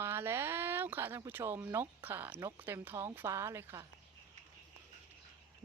มาแล้วค่ะท่านผู้ชมนกค่ะ นกเต็มท้องฟ้าเลยค่ะ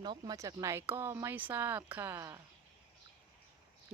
นกมาจากไหนก็ไม่ทราบค่ะ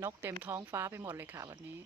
นกเต็มท้องฟ้าไปหมดเลยค่ะ วันนี้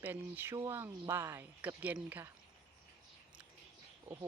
เป็นช่วงบ่ายเกือบเย็นค่ะ โอ้โห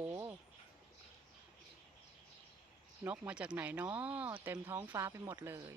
นกมาจากไหนเนาะเต็มท้องฟ้าไปหมดเลย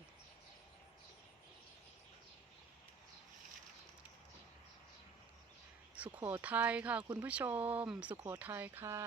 สุขโขทัยค่ะ คุณผู้ชม สุขโขทัยค่ะ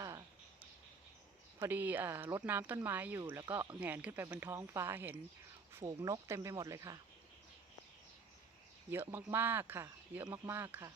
พอดีอรดน้ำต้นไม้อยู่ แล้วก็แหงนขึ้นไปบนท้องฟ้าเห็นฝูงนกเต็มไปหมดเลยค่ะ เยอะมากๆค่ะ เยอะมากๆค่ะ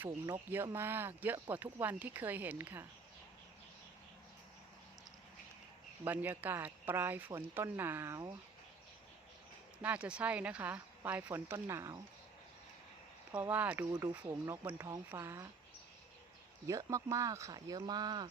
ฝูงนกเยอะมาก เยอะกว่าทุกวันที่เคยเห็นค่ะ บรรยากาศปลายฝนต้นหนาว น่าจะใช่นะคะ ปลายฝนต้นหนาว เพราะว่าดูดูฝูงนกบนท้องฟ้า เยอะมากๆค่ะ เยอะมาก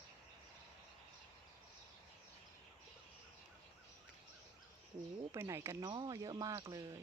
โอ้ไปไหนกันเนาะเยอะมากเลย